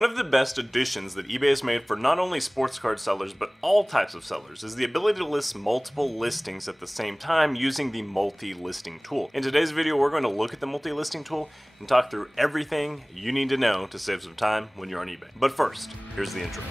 One of the best additions that eBay has made for not only sports card sellers but all types of sellers is the ability to list multiple listings at the same time using the multi-listing tool. In today's video we're going to look at the multi-listing tool and talk through everything you need to know to save some time when you're on eBay. But first, here's the intro.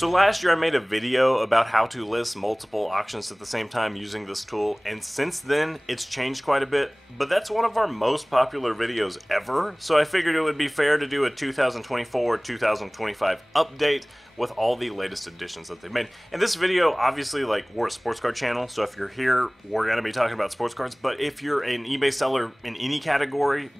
So last year I made a video about how to list multiple auctions at the same time using this tool and since then it's changed quite a bit but that's one of our most popular videos ever so I figured it would be fair to do a 2024-2025 update with all the latest additions that they've made. And this video, obviously, like, we're a sports card channel, so if you're here, we're to be talking about sports cards. But if you're an eBay seller in any category,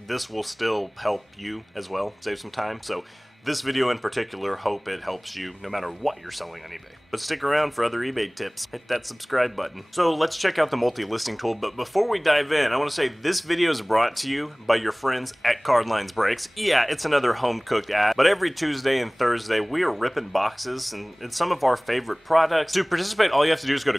this will still help you as well, save some time. So this video in particular, hope it helps you no matter what you're selling on eBay. But stick around for other eBay tips. Hit that subscribe button. So let's check out the multi-listing tool, but before we dive in, I want to say this video is brought to you by your friends at Cardlines Breaks. Yeah, it's another home-cooked ad, but every Tuesday and Thursday, we are ripping boxes, and it's some of our favorite products. To participate, all you have to do is go to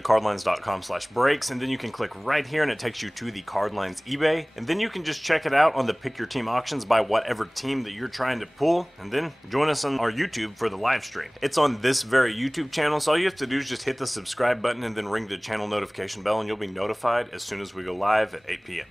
cardlines.com slash breaks, and then you can click right here, and it takes you to the Cardlines eBay, and then you can just check it out on the Pick Your Team auctions by whatever team that you're trying to pull, and then join us on our YouTube for the live stream. It's on this very YouTube channel, so all you have to do is just hit the subscribe button and then ring the channel notification bell and you'll be notified as soon as we go live at 8 p.m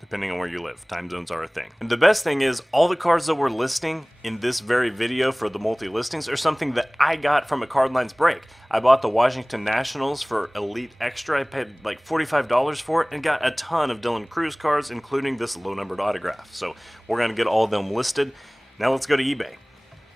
depending on where you live. Time zones are a thing. And the best thing is, all the cards that we're listing in this very video for the multi-listings are something that I got from a Cardlines break. I bought the Washington Nationals for Elite Extra. I paid like $45 for it and got a ton of Dylan Crews cards, including this low-numbered autograph. So we're going to get all of them listed. Now let's go to eBay.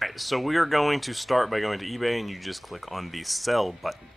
Alright, so we are going to start by going to eBay and you just click on the sell button.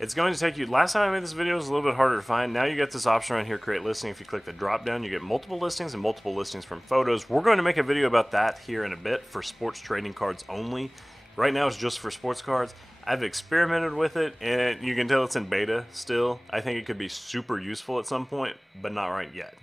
It's going to take you, last time I made this video was a little bit harder to find. Now you get this option right here, create listing. If you click the drop down, you get multiple listings and multiple listings from photos. We're going to make a video about that here in a bit for sports trading cards only. Right now it's just for sports cards. I've experimented with it and you can tell it's in beta still. I think it could be super useful at some point, but not right yet.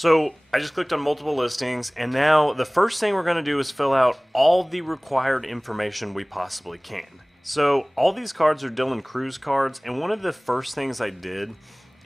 So I just clicked on multiple listings, and now the first thing we're going to do is fill out all the required information we possibly can. So all these cards are Dylan Crews cards, and one of the first things I did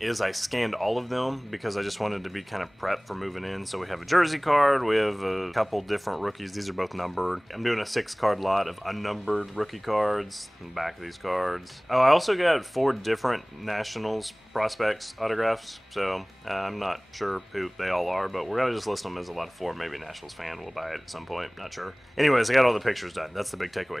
is I scanned all of them because I just wanted to be kind of prepped for moving in. So we have a jersey card, we have a couple different rookies. These are both numbered. I'm doing a six card lot of unnumbered rookie cards in the back of these cards. Oh, I also got four different Nationals prospects autographs. So uh, I'm not sure who they all are, but we're gonna just list them as a lot of four. Maybe Nationals fan will buy it at some point. Not sure. Anyways, I got all the pictures done. That's the big takeaway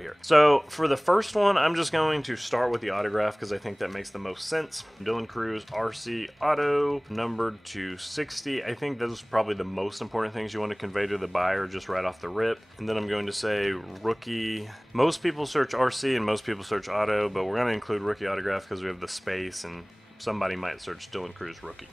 here. So for the first one, I'm just going to start with the autograph because I think that makes the most sense. Dylan Crews, RC Auto, numbered to 60. I think those are probably the most important things you want to convey to the buyer just right off the rip. And then I'm going to say rookie. Most people search RC and most people search auto, but we're going to include rookie autograph because we have the space and somebody might search Dylan Crews rookie.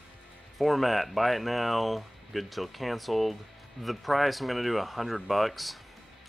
Format, buy it now, good till canceled. The price, I'm going to do hundred bucks.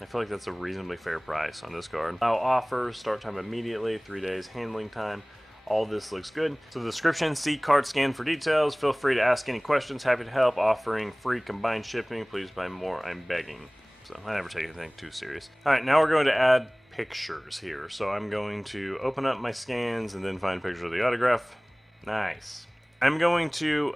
I feel like that's a reasonably fair price on this card. Allow offers, start time immediately, three days handling time. All this looks good. So the description, see card scan for details. Feel free to ask any questions. Happy to help. Offering free combined shipping. Please buy more. I'm begging. So I never take anything too serious. All right, now we're going to add pictures here. So I'm going to open up my scans and then find a picture of the autograph. Nice. I'm going to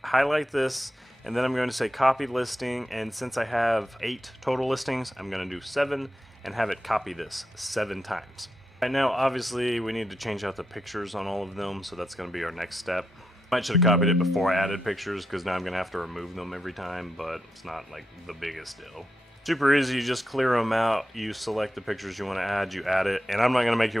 highlight this and then I'm going to say copy listing and since I have eight total listings I'm going to do seven and have it copy this seven times. Now obviously we need to change out the pictures on all of them so that's going to be our next step. I should have copied it before I added pictures because now I'm going to have to remove them every time but it's not like the biggest deal. Super easy, you just clear them out, you select the pictures you want to add, you add it, and I'm not going to make you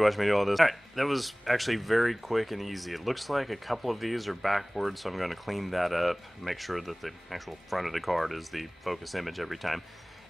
watch me do all this. Alright, that was actually very quick and easy. It looks like a couple of these are backwards, so I'm going to clean that up, make sure that the actual front of the card is the focus image every time.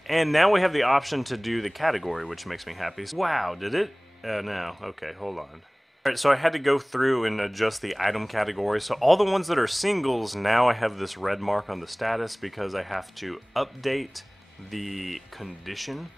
And now we have the option to do the category, which makes me happy. Wow, did it? Uh, no. Okay, hold on. Alright, so I had to go through and adjust the item category. So all the ones that are singles, now I have this red mark on the status because I have to update the condition.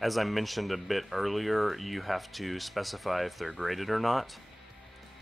As I mentioned a bit earlier, you have to specify if they're graded or not.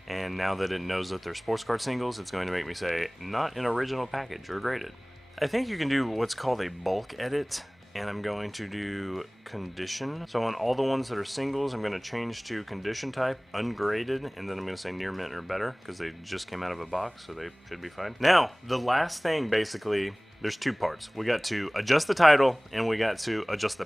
And now that it knows that they're sports card singles, it's going to make me say, not an original package or graded. I think you can do what's called a bulk edit, and I'm going to do condition. So on all the ones that are singles, I'm going to change to condition type, ungraded, and then I'm going to say near mint or better, because they just came out of a box, so they should be fine. Now, the last thing basically there's two parts. We got to adjust the title and we got to adjust the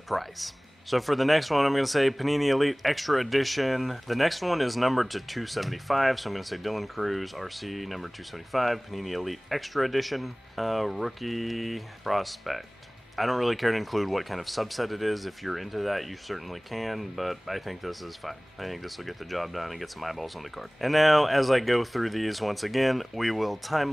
price. So for the next one, I'm going to say Panini Elite Extra Edition. The next one is numbered to 275, so I'm going to say Dylan Crews RC number 275, Panini Elite Extra Edition, uh, Rookie Prospect. I don't really care to include what kind of subset it is. If you're into that, you certainly can, but I think this is fine. I think this will get the job done and get some eyeballs on the card. And now, as I go through these once again, we will time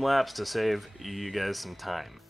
lapse to save you guys some time.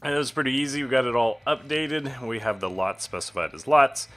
And it was pretty easy. We got it all updated. We have the lots specified as lots.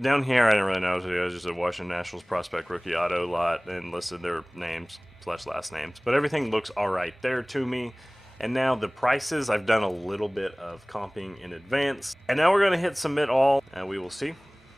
Down here, I didn't really know. I just said Washington Nationals prospect rookie auto lot and listed their names slash last names. But everything looks all right there to me. And now the prices, I've done a little bit of comping in advance. And now we're to hit submit all, and we will see.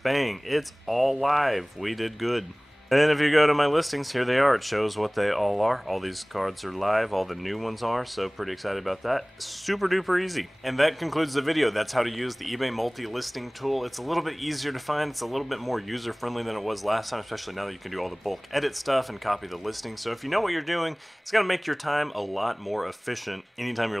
Bang, it's all live. We did good. And then if you go to my listings, here they are. It shows what they all are. All these cards are live, all the new ones are, so pretty excited about that. Super duper easy. And that concludes the video. That's how to use the eBay multi-listing tool. It's a little bit easier to find. It's a little bit more user-friendly than it was last time, especially now that you can do all the bulk edit stuff and copy the listing. So if you know what you're doing, it's going to make your time a lot more efficient anytime you're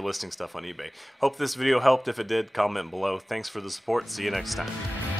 listing stuff on eBay. Hope this video helped. If it did, comment below. Thanks for the support. See you next time.